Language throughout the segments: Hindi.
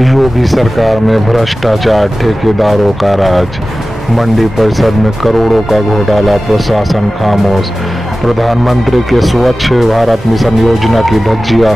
योगी सरकार में भ्रष्टाचार ठेकेदारों का राज। मंडी परिषद में करोड़ों का घोटाला, प्रशासन खामोश। प्रधानमंत्री के स्वच्छ भारत मिशन योजना की धज्जियाँ।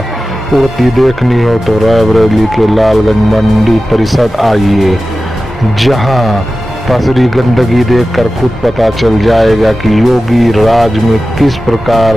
उड़ती देखनी हो तो रायबरेली के लालगंज मंडी परिषद आइए। जहाँ पसरी गंदगी देखकर खुद पता चल जाएगा कि योगी राज में किस प्रकार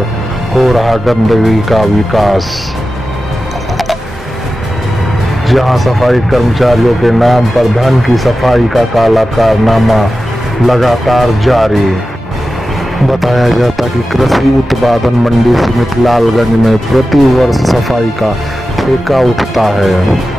हो रहा गंदगी का विकास। जहाँ सफ़ाई कर्मचारियों के नाम पर धन की सफ़ाई का काला कारनामा लगातार जारी। बताया जाता कि कृषि उत्पादन मंडी समिति लालगंज में प्रति वर्ष सफ़ाई का ठेका उठता है।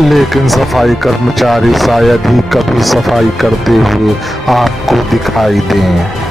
लेकिन सफ़ाई कर्मचारी शायद ही कभी सफ़ाई करते हुए आपको दिखाई दें।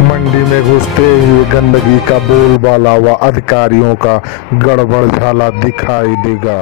मंडी में घुसते ही गंदगी का बोलबाला व अधिकारियों का गड़बड़झाला दिखाई देगा।